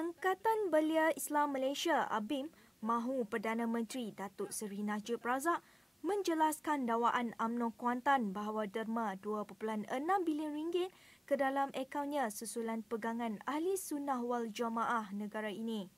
Angkatan Belia Islam Malaysia ABIM mahu Perdana Menteri Datuk Seri Najib Razak menjelaskan dakwaan UMNO Kuantan bahawa derma 2.6 bilion ringgit ke dalam akaunnya susulan pegangan Ahli Sunnah Wal Jamaah negara ini.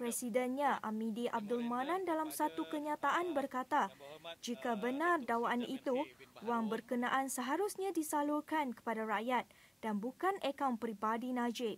Presidennya Amidi Abdul Manan dalam satu kenyataan berkata, jika benar dakwaan itu, wang berkenaan seharusnya disalurkan kepada rakyat dan bukan akaun peribadi Najib.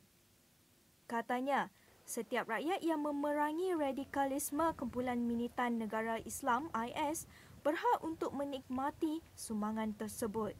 Katanya, setiap rakyat yang memerangi radikalisme kumpulan militan negara Islam IS berhak untuk menikmati sumbangan tersebut.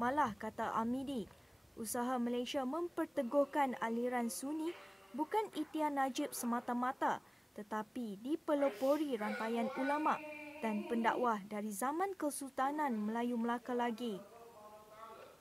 Malah kata Amidi, usaha Malaysia memperteguhkan aliran Sunni bukan itian Najib semata-mata tetapi dipelopori rantaian ulama dan pendakwah dari zaman Kesultanan Melayu Melaka lagi.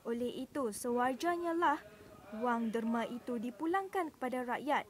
Oleh itu, sewajarnya lah wang derma itu dipulangkan kepada rakyat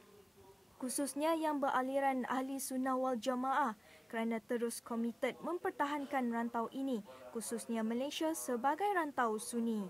khususnya yang beraliran ahli sunnah wal jamaah kerana terus komited mempertahankan rantau ini khususnya Malaysia sebagai rantau sunni.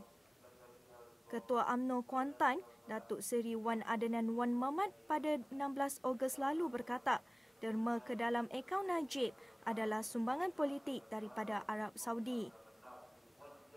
Ketua AMNO Kuantan, Datuk Seri Wan Adenan Wan Mamat pada 16 Ogos lalu berkata, derma ke dalam akaun Najib adalah sumbangan politik daripada Arab Saudi.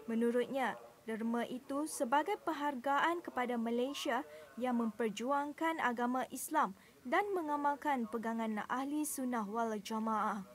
Menurutnya, Derma itu sebagai penghargaan kepada Malaysia yang memperjuangkan agama Islam dan mengamalkan pegangan ahli sunnah wal jamaah.